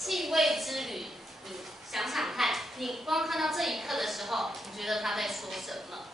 气味之旅，你想想看，你光看到这一刻的时候，你觉得他在说什么？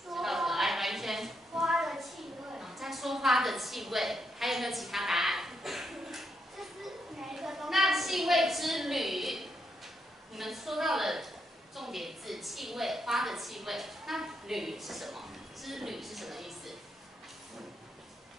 知道可爱吗？一轩。花的气味。在说花的气味，还有没有其他答案？这是哪一个东西？那气味之旅，你们说到了重点字，气味，花的气味。那旅是什么？之旅是什么意思？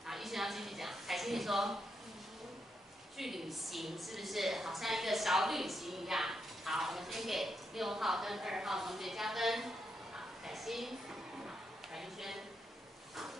好，医生要继续讲。海星，你说。去旅是好像一个小旅行一样？好，我们先给六号跟二号同学加分。好，海星，白玉轩。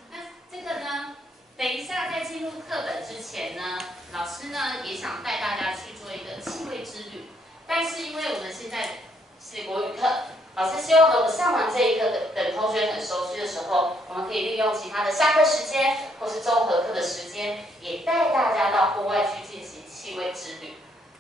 那这个呢？等一下在进入课本之前呢，老师呢也想带大家去做一个气味之旅。但是因为我们现在是国语课，老师希望呢我们上完这一课等等同学很熟悉的时候，我们可以利用其他的下课时间或是综合课的时间，也带大家到户外去进行。气味之旅，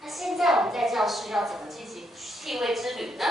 那现在我们在教室要怎么进行气味之旅呢？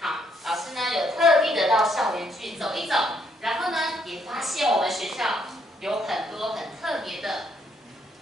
好，老师呢有特地的到校园去走一走，然后呢也发现我们学校有很多很特别的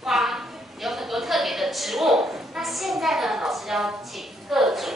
花，有很多特别的植物。那现在呢，老师要请各组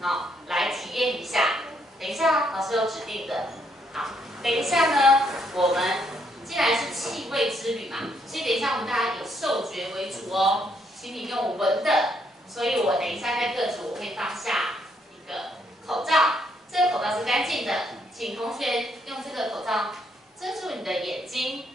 好来体验一下。等一下，老师有指定的。好，等一下呢，我们既然是气味之旅嘛，所以等一下我们大家以嗅觉为主哦。请你用闻的，所以我等一下在各组我会放下一个口罩，这个口罩是干净的，请同学用这个口罩遮住你的眼睛，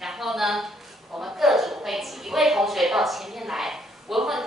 然后呢，我们各组会请一位同学到前面来闻闻。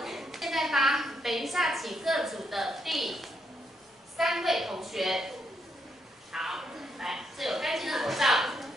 现在发，等一下请各组的第三位同学，好，来，这有干净的口罩，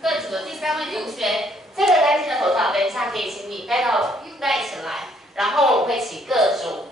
各组的第三位同学，这个干净的口罩，等一下可以请你戴到戴起来。然后我会请各组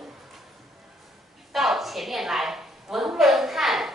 到前面来闻闻看，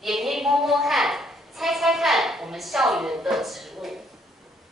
也可以摸摸看，猜猜看我们校园的植物。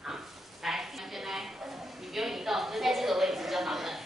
好，来，同学来，你不用移动，就在这个位置就好了。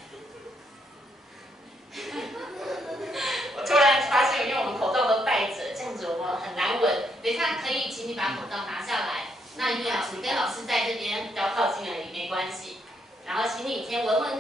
我突然发现，因为我们口罩都戴着，这样子我们很难闻。等一下可以请你把口罩拿下来。那因为老师跟老师在这边比较靠近而已，没关系。然后请你先闻闻。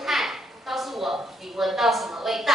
你闻到什么味道，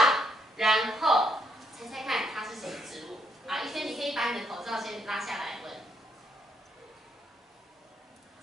然后猜猜看它是什么植物。啊，一轩，你可以把你的口罩先拉下来闻，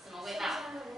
什么味道？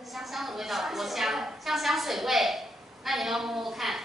香香的味道，多香，像香水味。那你要摸摸看，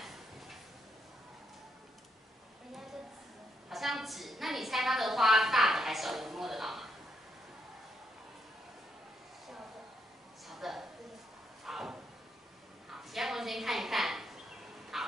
好像纸。那你猜它的花大的还是小的？摸得到吗？小的。小的。好。好，其他同学看一看。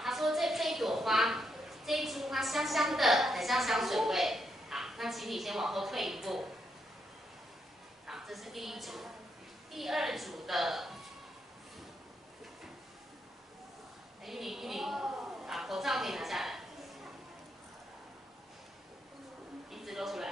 他说：“这这一朵花，这一株花香香的，很像香水味。好，那请你先往后退一步。好，这是第一组，第二组的。玉玲，玉玲，把，口罩可以拿下来，鼻子露出来，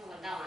有闻到吗？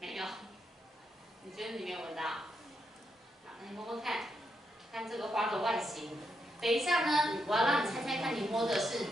没有，你觉得你没有闻到？”好，那你摸摸看，看这个花的外形。等一下呢，我要让你猜猜看，你摸的是，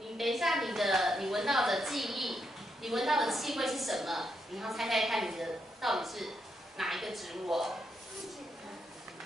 你等一下你的你闻到的记忆，你闻到的气味是什么？你要猜猜看你的到底是哪一个植物哦？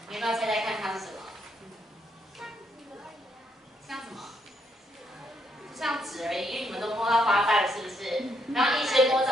你要不要猜猜看它是什么？像什么？像纸而已，因为你们都摸到花瓣了，是不是？然后一些摸着，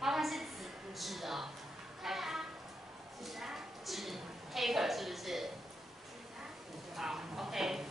花瓣是纸纸哦，纸纸。paper 是不是？好，OK。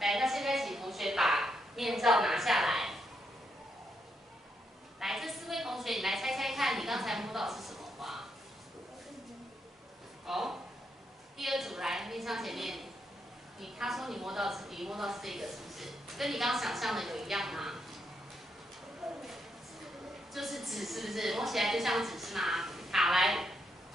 来，那现在请同学把面罩拿下来。来，这四位同学，你来猜猜看，你刚才摸到是什么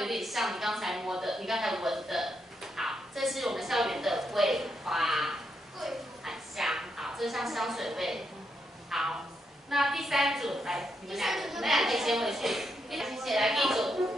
有点像你刚才摸的，你刚才闻的。好，这是我们校园的桂花，很香。好，这像香水味。好，那第三组来，你们两个，你们俩可以先回去。谢谢。来，第一组。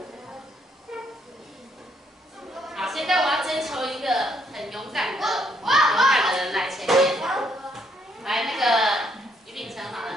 好，现在我要征求一个很勇敢的、勇敢的人来前面。来，那个于炳成。好了。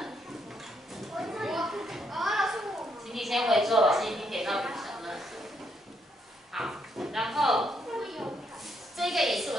请你先回坐。请。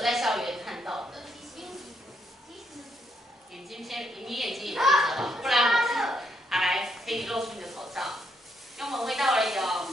我在校园看到的。眼睛先你眼睛也闭合了不然我还可以露出你的口罩用闻味道而已哦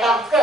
呢，我要开放各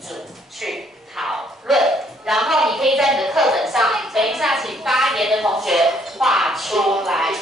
组去讨论，然后你可以在你的课本上，等一下请发言的同学画出来。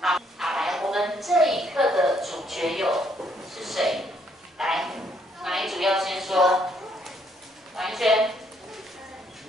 好，好，来，我们这一课的主角有是谁？来，哪一组要先说？王一轩，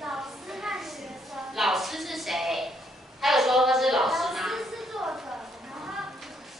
老师和学生。老师是谁？还有说他是老师吗？老师是作者，然后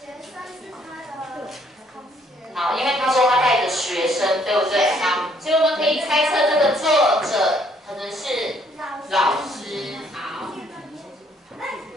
学生是他的同学。好，因为他说他带着学生，对不对？好，所以我们可以猜测这个作者可能是老师。好，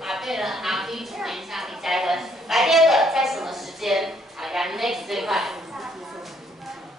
答对了，好，第一组等一下你加一分。来，第二个，在什么时间？好，雅妮那题最快。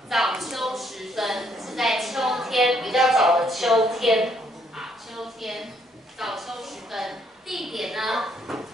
早秋时分是在秋天，比较早的秋天。好，秋天，早秋时分。地点呢？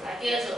来，第二组。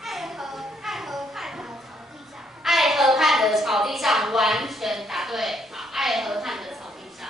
爱河爱河畔的草地上。爱河畔的草地上，完全答对。好，爱河畔的草地上。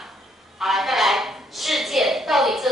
好，来再来世界，到底这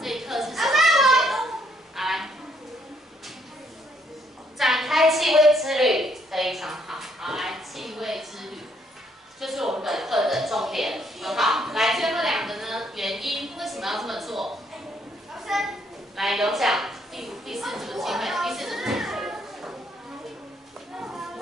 这一课是什么来展开气味之旅，非常好。好，来气味之旅，就是我们本课的重点，很好。来，最后两个呢？原因为什么要这么做？来，有奖，第第四组的机会，第四组。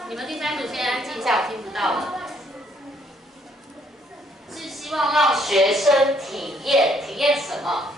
你们第三组先安静一下，我听不到了。是希望让角色体验，体验什么？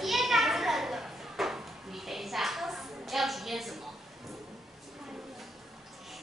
体验大自然的。你等一下，要体验什么？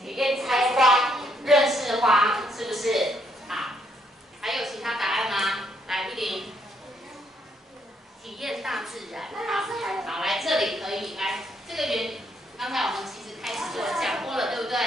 体验采花，认识花，是不是？好，还有其他答案吗？来，依林。体验大自然。好，好，来这里可以来这个原，刚才我们其实开始就讲过了，对不对？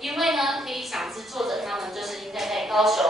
因为呢，可以想知作者他们就是应该在高雄，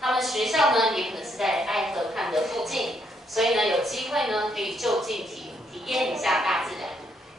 他们学校呢也可能是在爱河畔的附近，所以呢有机会呢可以就近体体验一下大自然。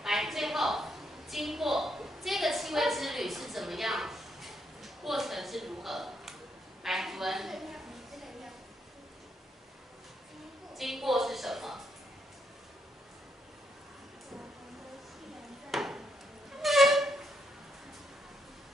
来，最后经过这个气味之旅是怎么样？过程是如何？来，文，经过是什么？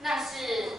那是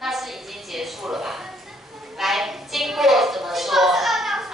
那是已经结束了吧？来，经过怎么说？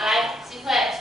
来，机会。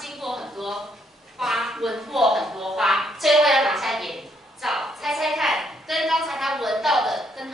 经过很多花，闻过很多花，最后要拿下眼罩，猜猜看，跟刚才他闻到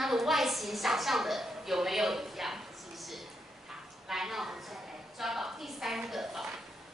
的，外形想象的有没有一样？是不是？好，来，那我们再来抓到第三个宝。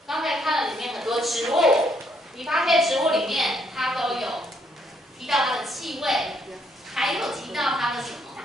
刚才看了里面很多植物，你发现植物里面它都有提到它的气味，还有提到它的什么？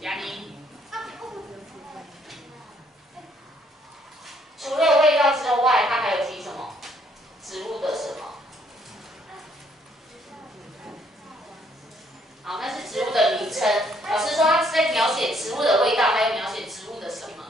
杨宁。除了味道之外，它还有提什么？植物的什么？好，那是植物的名称。老师说他是在描写植物的味道，还有描写植物的什么？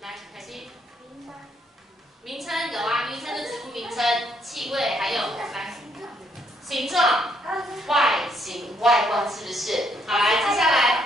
来，凯西。名称有啊，名称的植物名称、气味，还有来形状、外形、外观，是不是？好，来，接下来。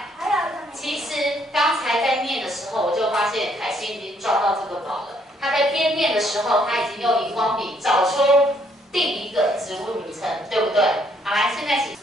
其实刚才在念的时候，我就发现凯西已经抓到这个宝了。他在边念的时候，他已经用荧光笔找出第一个植物名称，对不对？好，来，现在请，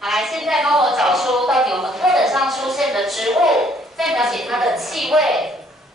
好来，现在帮我找出到底我们课本上出现的植物，在描写它的气味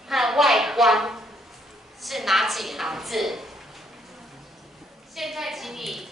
和外观是哪几行字？现在请你。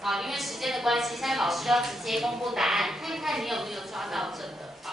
好，因为时间的关系，现在老师要直接公布答案，看看你有没有抓到这个宝。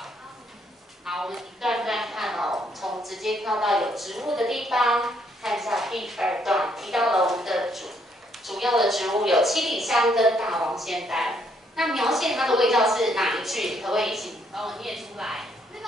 好，我们一段段看哦，从直接跳到有植物的地方，看一下第二段提到了我们的主主要的植物有七里香跟大王仙丹。那描写它的味道是哪一句？可不可以一起帮我念出来？那个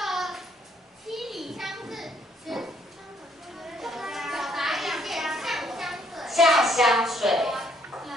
七里香是表达像香水。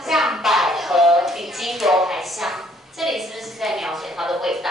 像百合比精油还香，这里是不是在描写它的味道？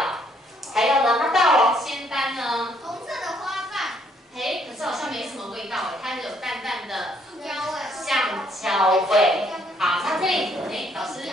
还有呢，那大王仙丹呢？红色的花瓣。哎，可是好像没什么味道哎，它有淡淡的香蕉味。橡胶味。好，那这里哎，老师，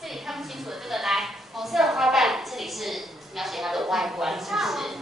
这里看不清楚的这个来，红色的花瓣，这里是描写它的外观，是不是？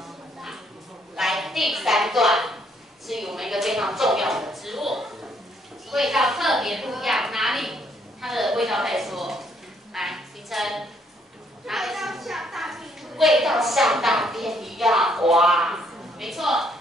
来，第三段是我们一个非常重要的植物，味道特别不一样，哪里？它的味道再说，来，名称。味道像大便。一样，哇，没错。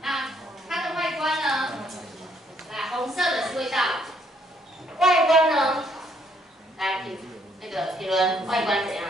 那它的外观呢？来，红色的是味道。外观呢？来，那个评论，外观怎样？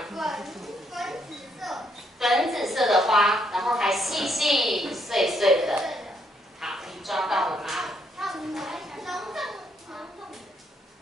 粉紫色的花，然后还细细碎碎的。好，你抓到了吗？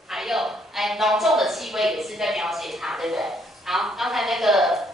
还有，哎，浓重的气味也是在描写它，对不对？好，刚才那个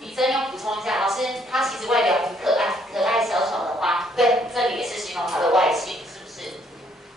李真又补充一下，老师，它其实外表很可爱，可爱小小的花，对，这里也是形容它的外形，是不是？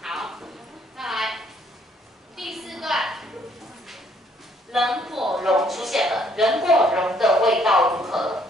好，再来第四段，人果蓉出现了，人果蓉的味道如何？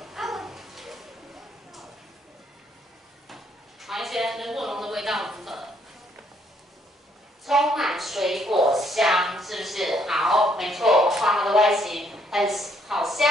好一些，人果蓉的味道如何？充满水果香，是不是？好，没错，画它的外形很好香，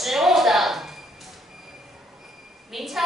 植物的名称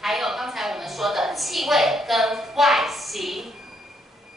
还有刚才我们说的气味跟外形。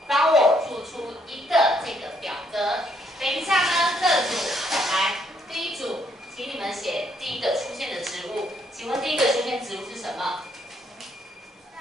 帮我做出一个这个表格。等一下呢这组来第一组请你们写第一个出现的植物。请问第一个出现植物是什么？大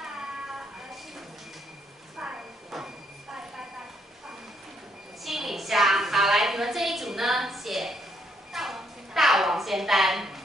青米虾好来你们这一组呢写大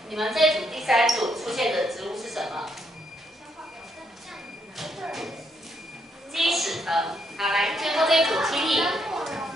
你们这一组第三组出现的植物是什么？鸡屎藤。好，来，最后这一组，请你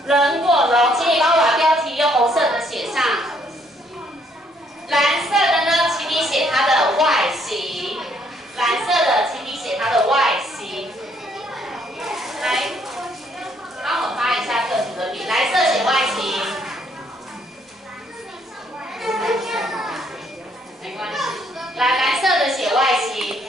人果龙，请你帮我把标题用红色的写上。蓝色的呢，请你写它的外形。蓝色的，请你写它的外形。来，帮我发一下各组的笔，蓝色写外形。没关系，来蓝色的写外形。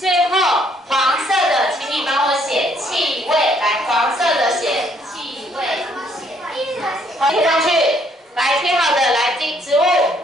最后黄色的，请你帮我写气味。来，黄色的写气味。贴上去。来，贴好的，来，植植物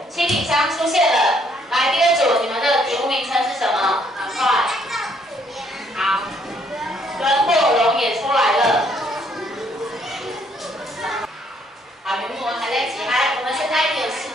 七里香出现了。来，第二组，你们的植物名称是什么？赶快。好，轮廓龙也出来了。好，你们我们还在一起，来，我们现在一点时，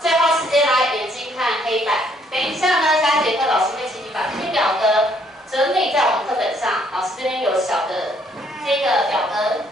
最后时间来眼睛看黑板。等一下呢，下一节课老师会请你把这些表格整理在我们课本上。老师这边有小的这个表格，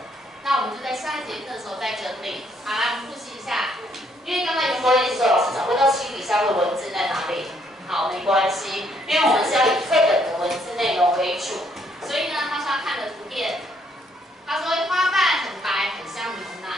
那我们就在下一节课的时候再整理。好，来复习一下，因为刚刚云博一直说老师找不到七里香的文字在哪里。好，没关系，因为我们是要以课本的文字内容为主，所以呢，他说他看的图片，他说花瓣很白，很像牛奶。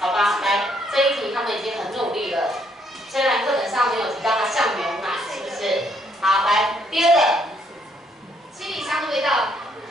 好吧，来这一题他们已经很努力了。虽然课本上没有提到它像牛奶，是不是？好，来第二个，七里香的味道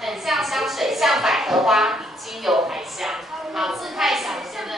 很像香水，像百合花，比精油还香。好，字太小了，对不对？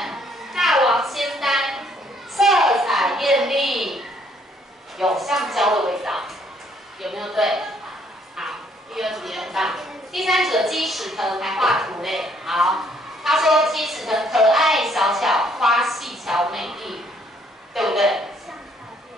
大王仙丹，色彩艳丽，焦的味道，有没有对？好，第二组也很棒。第三组的鸡屎藤还画图嘞，好。他说鸡屎藤可爱小巧，花细巧美丽，对不对？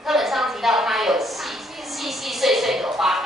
课本上提到它有细细细碎碎的花